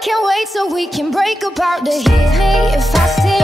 can't wait till we can break apart the hit me. If I see